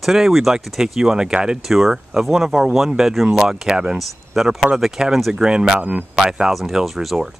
Today we'd like to take you on a guided tour of one of our one bedroom log cabins that are part of the Cabins at Grand Mountain by Thousand Hills Resort.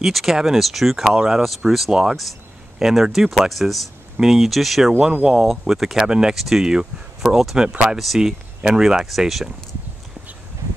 Each cabin is true Colorado spruce logs and they're duplexes, meaning you just share one wall with the cabin next to you for ultimate privacy and relaxation.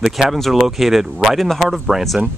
The cabins are located right in the heart of Branson,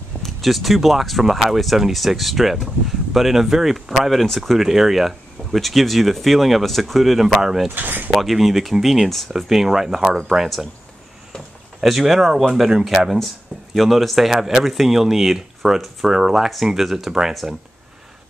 just two blocks from the Highway 76 strip, but in a very private and secluded area, which gives you the feeling of a secluded environment while giving you the convenience of being right in the heart of Branson. As you enter our one bedroom cabins, you'll notice they have everything you'll need for a, for a relaxing visit to Branson.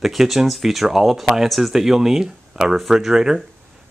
The kitchens feature all appliances that you'll need, a refrigerator,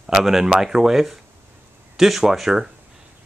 oven and microwave, dishwasher,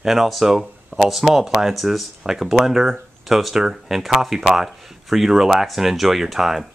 and also all small appliances like a blender, toaster, and coffee pot for you to relax and enjoy your time.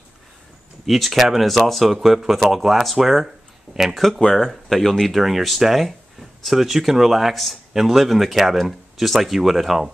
Each cabin is also equipped with all glassware and cookware that you'll need during your stay so that you can relax and live in the cabin just like you would at home.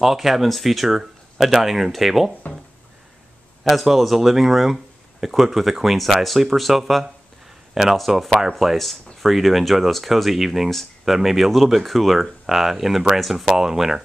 All cabins feature a dining room table, as well as a living room equipped with a queen size sleeper sofa and also a fireplace for you to enjoy those cozy evenings that may be a little bit cooler uh, in the Branson fall and winter.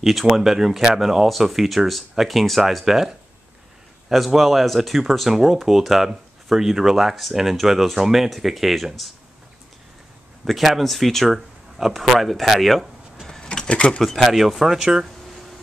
Each one bedroom cabin also features a king size bed, as well as a two person whirlpool tub for you to relax and enjoy those romantic occasions. The cabins feature a private patio equipped with patio furniture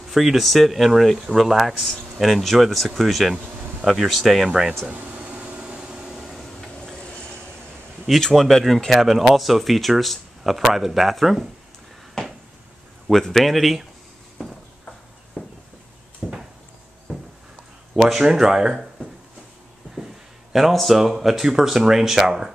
for you to sit and re relax and enjoy the seclusion of your stay in Branson. Each one bedroom cabin also features a private bathroom with vanity, washer and dryer, and also a two person rain shower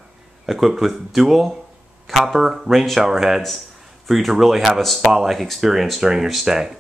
equipped with dual copper rain shower heads for you to really have a spa like experience during your stay.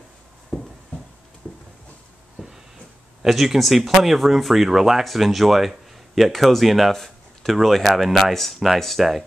As you can see, plenty of room for you to relax and enjoy, yet cozy enough to really have a nice, nice stay.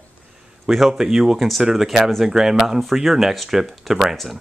We hope that you will consider the cabins in Grand Mountain for your next trip to Branson.